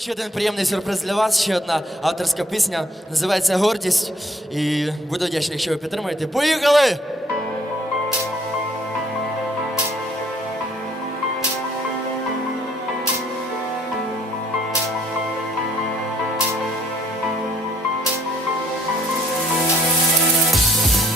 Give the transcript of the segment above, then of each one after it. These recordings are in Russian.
Ще один приємний сюрприз для вас. Ще одна авторська пісня. Називається Гордість. І буду вдячний, якщо ви підтримаєте. Поїхали!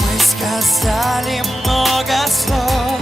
Мы сказали много слов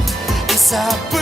И забыли про любовь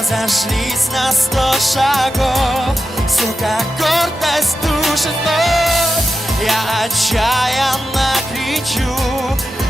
Разошлись на сто шагов. Сука, гордость душит вновь Я отчаянно кричу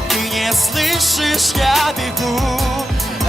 Ты не слышишь, я бегу.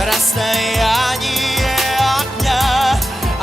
Расстояние огня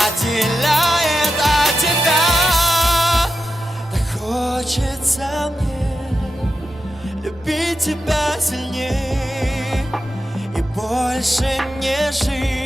Отделяет от тебя. Так хочется мне любить тебя сильнее И больше не жить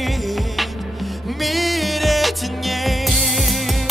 мире теней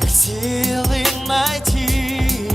Как силы найти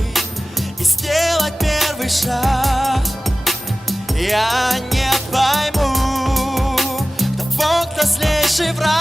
и сделать первый шаг. Я не пойму, кто Бог, кто злейший враг.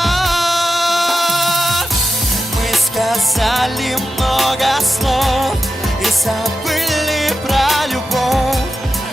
Мы сказали много слов И забыли про любовь.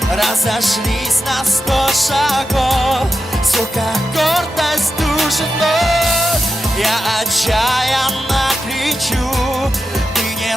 Разошлись на сто шагов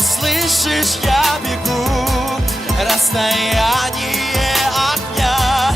слышишь, я бегу Расстояние огня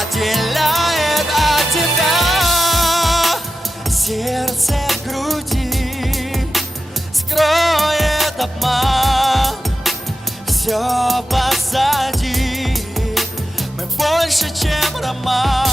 Отделяет от тебя. Сердце в груди скроет обман. Все позади. Мы больше, чем роман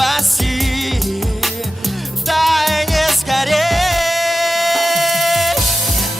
спаси Дай не сгореть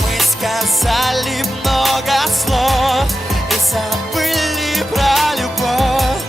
Мы сказали много слов И забыли про любовь.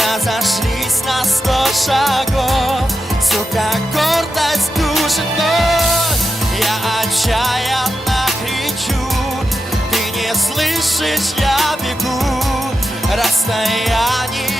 Разошлись на сто шагов Сука, гордость душит вновь Я отчаянно кричу Ты не слышишь, я бегу. Расстояние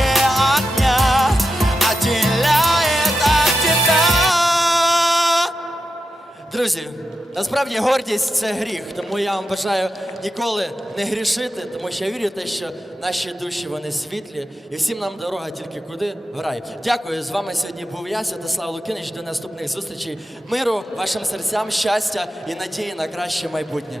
Друзі, насправді гордість це гріх, тому я вам бажаю ніколи не грішити, тому що я вірю в те, що наші душі вони світлі, і всім нам дорога тільки куди в рай. Дякую. З вами сьогодні був я, Святослав Лукинич. До наступних зустрічей. Миру вашим серцям, щастя і надії на краще майбутнє.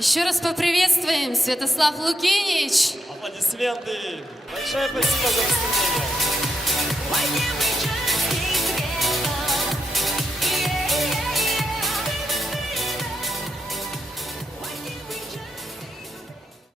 Еще раз поприветствуем Святослав Лукинич. Аплодисменты. Большое спасибо за выступление.